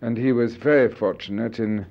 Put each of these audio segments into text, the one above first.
And he was very fortunate in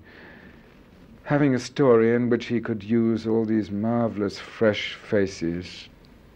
having a story in which he could use all these marvelous fresh faces,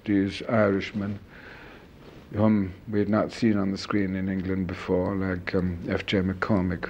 these Irishmen whom we had not seen on the screen in England before, like um, F.J. McCormick,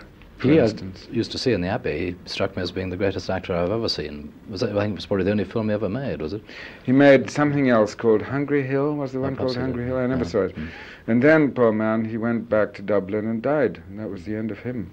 he instance. Used to see in the Abbey, he struck me as being the greatest actor I've ever seen. Was that, I think it was probably the only film he ever made, was it? He made something else called Hungry Hill, was the one called. Hungry Hill? I never Yeah. saw it. Mm. And then, poor man, he went back to Dublin and died, and that was the end of him.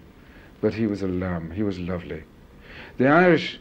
But he was a lamb, he was lovely. The Irish,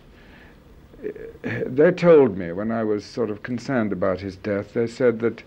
eh, they told me when I was sort of concerned about his death, they said that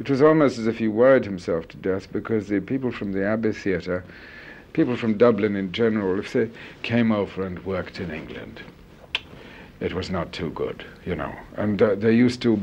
it was almost as if he worried himself to death because the people from the Abbey Theatre, people from Dublin in general, if they came over and worked in England, it was not too good, you know. And uh, they used to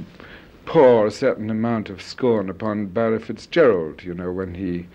pour a certain amount of scorn upon Barry Fitzgerald, you know, when he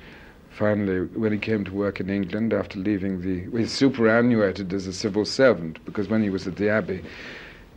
finally, when he came to work in England after leaving the, well, he's superannuated as a civil servant because when he was at the Abbey,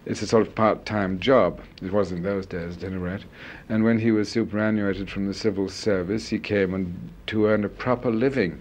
it's a sort of part-time job. It was in those days, at any rate. And when he was superannuated from the civil service, he came and to earn a proper living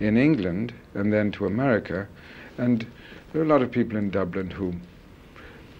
in England and then to America. And there were a lot of people in Dublin who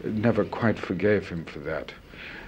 never quite forgave him for that.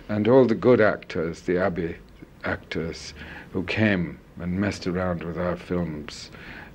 And all the good actors, the Abbey actors, who came and messed around with our films,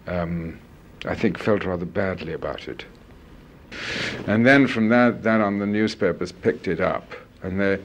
um, I think felt rather badly about it. And then from that, that on, the newspapers picked it up, and they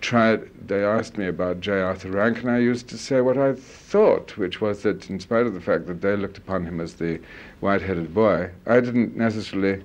tried. They asked me about J. Arthur Rank, and I used to say what I thought, which was that, in spite of the fact that they looked upon him as the white-headed boy, I didn't necessarily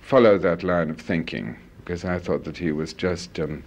follow that line of thinking because I thought that he was just um,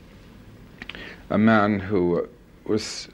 a man who was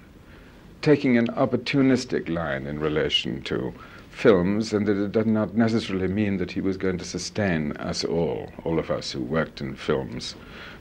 taking an opportunistic line in relation to films, and that it did not necessarily mean that he was going to sustain us all, all of us who worked in films,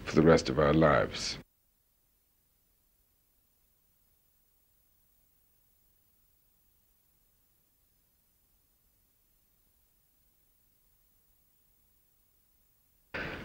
for the rest of our lives.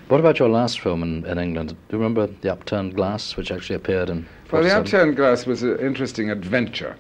What about your last film in, in England? Do you remember The Upturned Glass, which actually appeared in. Well, The 47? Upturned Glass was an interesting adventure.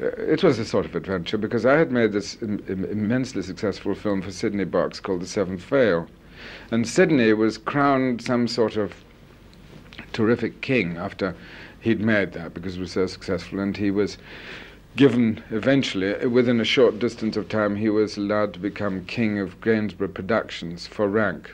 Uh, it was a sort of adventure because I had made this Im- Im- immensely successful film for Sydney Box called The Seventh Veil. And Sydney was crowned some sort of terrific king after he'd made that because it was so successful. And he was given eventually, uh, within a short distance of time, he was allowed to become king of Gainsborough Productions for rank.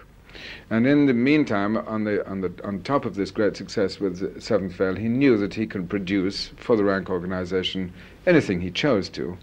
And in the meantime, on the on the on top of this great success with Seventh Veil, he knew that he could produce for the rank organization anything he chose to,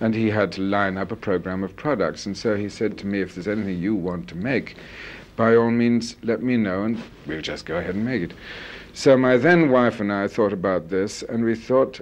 and he had to line up a program of products. And so he said to me, "If there's anything you want to make, by all means, let me know, and we'll just go ahead and make it." So my then wife and I thought about this, and we thought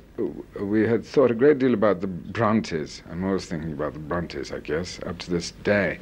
we had thought a great deal about the Brontes. I'm always thinking about the Brontes, I guess, up to this day.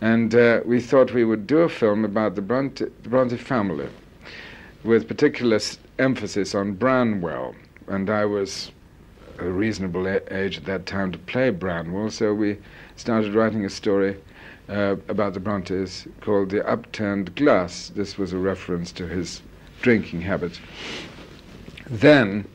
And uh, we thought we would do a film about the Bronte, the Bronte family, with particular emphasis on Branwell. And I was a reasonable age at that time to play Branwell, so we started writing a story uh, about the Brontes called The Upturned Glass. This was a reference to his drinking habits. Then,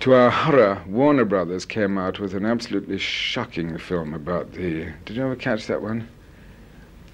to our horror, Warner Brothers came out with an absolutely shocking film about the. Did you ever catch that one?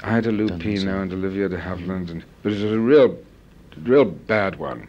Ida. Lupino and Olivia de Havilland, and but it was a real, real bad one,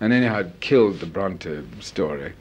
and anyhow it killed the Bronte story,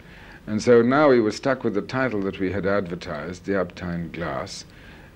and so now we were stuck with the title that we had advertised, The Upturned Glass,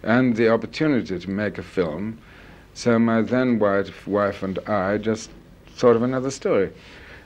and the opportunity to make a film. So my then wife, wife and I just thought of another story.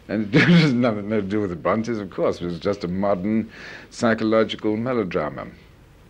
And it has nothing to do with the Brontes, of course. It was just a modern psychological melodrama,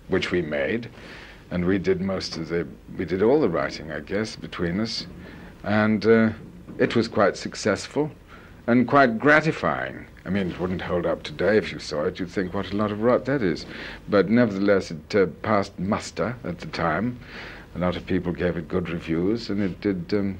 which we made. And we did most of the, we did all the writing, I guess, between us. And uh, it was quite successful and quite gratifying. I mean, it wouldn't hold up today if you saw it. You'd think, what a lot of rot that is. But nevertheless, it uh, passed muster at the time. A lot of people gave it good reviews, and it did um,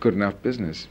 good enough business.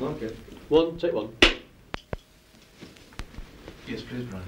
Okay. One, take one. Yes, please, Brian.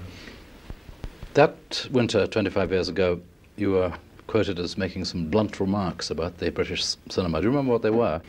That winter, 25 years ago, you were quoted as making some blunt remarks about the British cinema. Do you remember what they were?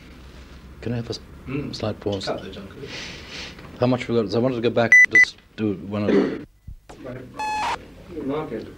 Can I have a mm. slight pause? How much we got? I wanted to go back just do one of.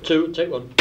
Two, take one.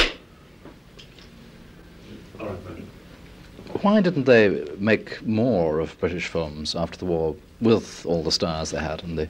Why didn't they make more of British films after the war with all the stars they had and the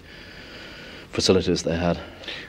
facilities they had?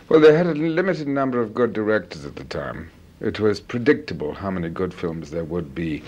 Well, they had a limited number of good directors at the time. It was predictable how many good films there would be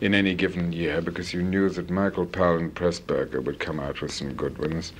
in any given year because you knew that Michael Powell and Pressburger would come out with some good ones.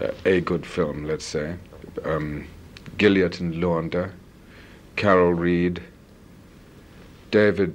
Uh, a good film, let's say. Um, Gilliat and Launder, Carol Reed, David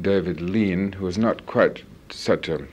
David Lean, who was not quite such a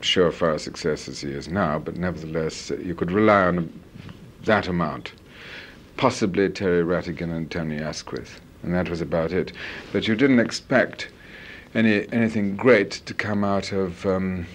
surefire success as he is now, but nevertheless you could rely on that amount. Possibly Terry Rattigan and Tony Asquith and that was about it. But you didn't expect any anything great to come out of um,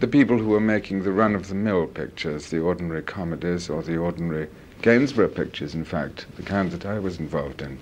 the people who were making the run-of-the-mill pictures, the ordinary comedies or the ordinary Gainsborough pictures, in fact, the kind that I was involved in.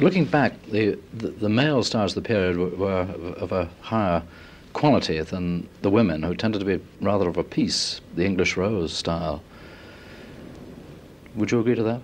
Looking back, the, the, the male stars of the period were, were of a higher quality than the women, who tended to be rather of a piece, the English rose style. Would you agree to that?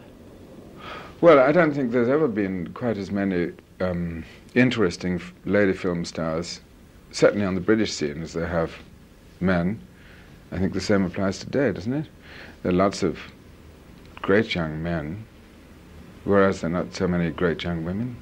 Well, I don't think there's ever been quite as many um, interesting lady film stars, certainly on the British scene, as there have men. I think the same applies today, doesn't it? There are lots of great young men, whereas there are not so many great young women.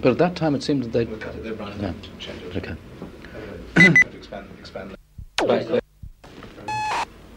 But at that time, it seemed that they. We'll cut it. They're running yeah. change it. Okay. Expand, expand. Right.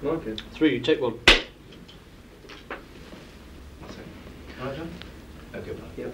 Okay. Three. Take one.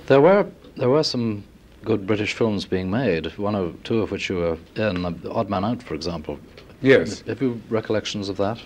There were there were some good British films being made. One or two of which you were in, Odd Man Out, for example. Yes. Have you recollections of that?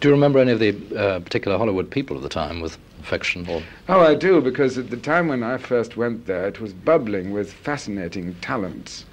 Do you remember any of the uh, particular Hollywood people of the time with affection or? Oh, I do, because at the time when I first went there, it was bubbling with fascinating talents.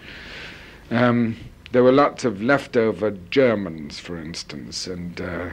Um, there were lots of leftover Germans, for instance, and uh,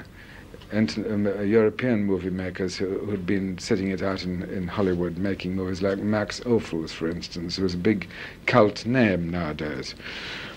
Um, uh, European movie makers who, had been sitting it out in, in Hollywood making movies, like Max Ophuls, for instance, who was a big cult name nowadays.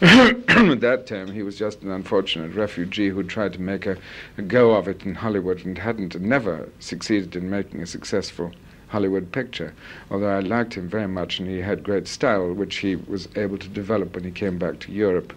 At that time, he was just an unfortunate refugee who tried to make a, a go of it in Hollywood and hadn't and never succeeded in making a successful Hollywood picture. Although I liked him very much and he had great style, which he was able to develop when he came back to Europe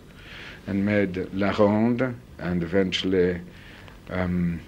and made La Ronde and eventually. Um,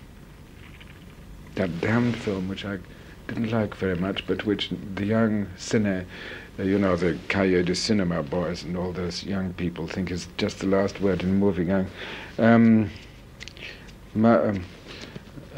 that damned film, which I didn't like very much, but which the young cine, uh, you know, the Cahiers du Cinema boys and all those young people think is just the last word in movie going. Um, ma, um,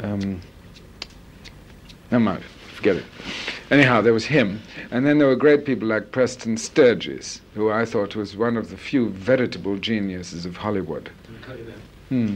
um, never mind, forget it. Anyhow, there was him, and then there were great people like Preston Sturges, who I thought was one of the few veritable geniuses of Hollywood. Hmm.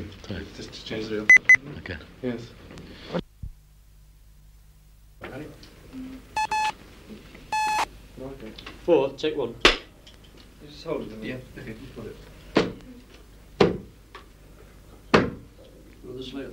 Just change the Okay. Yes. Four, take one. Just hold it. Yeah, okay, hold it. Well, this later,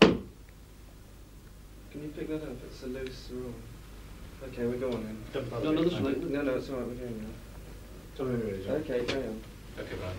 Can you pick that up? It's a loose roll. Okay, we go on then. Don't bother. No, no, this is. No, no, it's alright, we're going now. Tell me where Okay, carry on. Okay, Brian.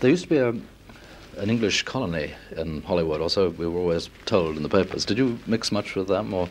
There used to be a, an English colony in Hollywood, also, we were always told in the papers. Did you mix much with them, or...?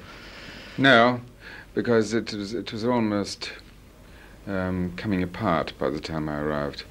No, because it was, it was almost um, coming apart by the time I arrived.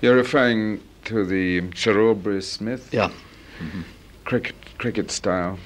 You're referring to the C. Aubrey Smith? Yeah. Mm-hmm. Cricket, cricket style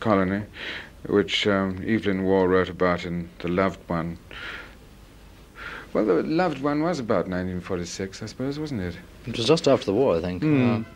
colony, which um, Evelyn Waugh wrote about in The Loved One. Well, The Loved One was about 1946, I suppose, wasn't it? It was just after the war, I think. Mm. Uh,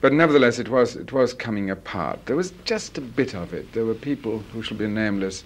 but nevertheless, it was, it was coming apart. There was just a bit of it. There were people who shall be nameless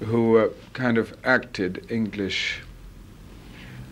who uh, kind of acted English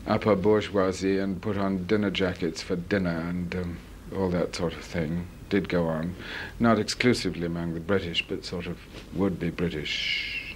upper bourgeoisie and put on dinner jackets for dinner and um, all that sort of thing did go on. Not exclusively among the British, but sort of would be British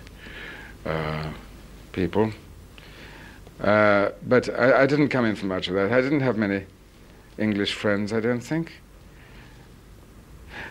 uh, people. Uh, but I, I, didn't come in for much of that. I didn't have many English friends, I don't think.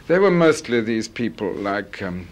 They were mostly these people like. Um,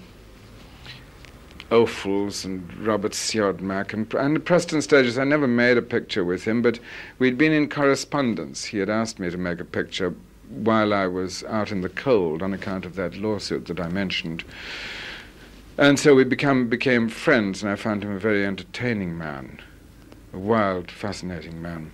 Ophuls and Robert Siodmak and, and Preston Sturges. I never made a picture with him, but we'd been in correspondence. He had asked me to make a picture while I was out in the cold on account of that lawsuit that I mentioned. And so we become, became friends, and I found him a very entertaining man, a wild, fascinating man.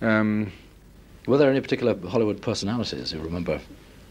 Um, Were there any particular Hollywood personalities you remember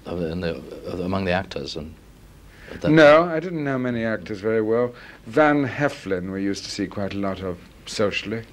the, in the, among the actors? And no, I didn't know many actors very well. Van Heflin we used to see quite a lot of socially,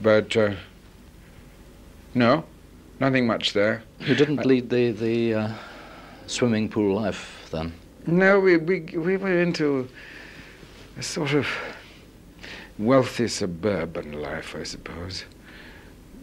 but uh, no, nothing much there. You didn't I- lead the the uh, swimming pool life then. No, we, we, we were into a sort of wealthy suburban life, I suppose.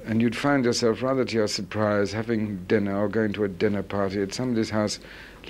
And you'd find yourself, rather to your surprise, having dinner or going to a dinner party at somebody's house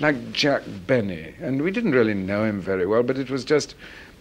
like Jack Benny. And we didn't really know him very well, but it was just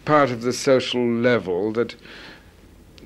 part of the social level that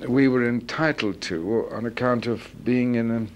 we were entitled to on account of being in a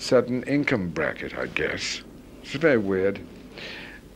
certain income bracket, I guess. It's very weird.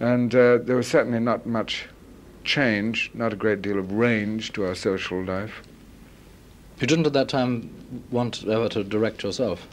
And uh, there was certainly not much change, not a great deal of range to our social life. You didn't at that time want ever to direct yourself,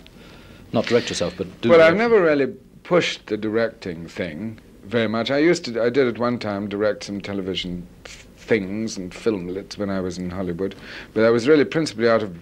not direct yourself, but do. well, I've never really pushed the directing thing very much. I used to, I did at one time direct some television things and filmlets when I was in Hollywood, but I was really principally out of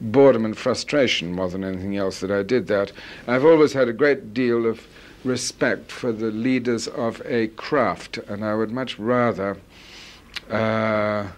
boredom and frustration more than anything else that I did that. I've always had a great deal of respect for the leaders of a craft, and I would much rather uh,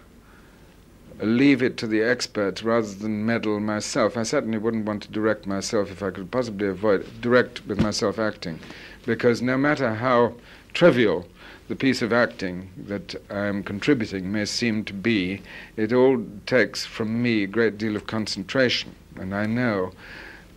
leave it to the experts rather than meddle myself. I certainly wouldn't want to direct myself if I could possibly avoid direct with myself acting, because no matter how trivial the piece of acting that I'm contributing may seem to be, it all takes from me a great deal of concentration, and I know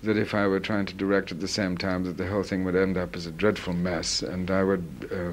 that if I were trying to direct at the same time, that the whole thing would end up as a dreadful mess, and I would, uh,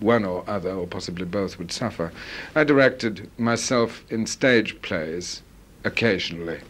one or other, or possibly both, would suffer. I directed myself in stage plays occasionally,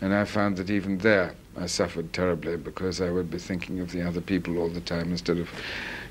and I found that even there I suffered terribly because I would be thinking of the other people all the time instead of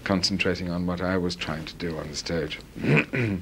concentrating on what I was trying to do on the stage.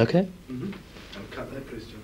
Okay. Mm-hmm. I'll cut that, please, John.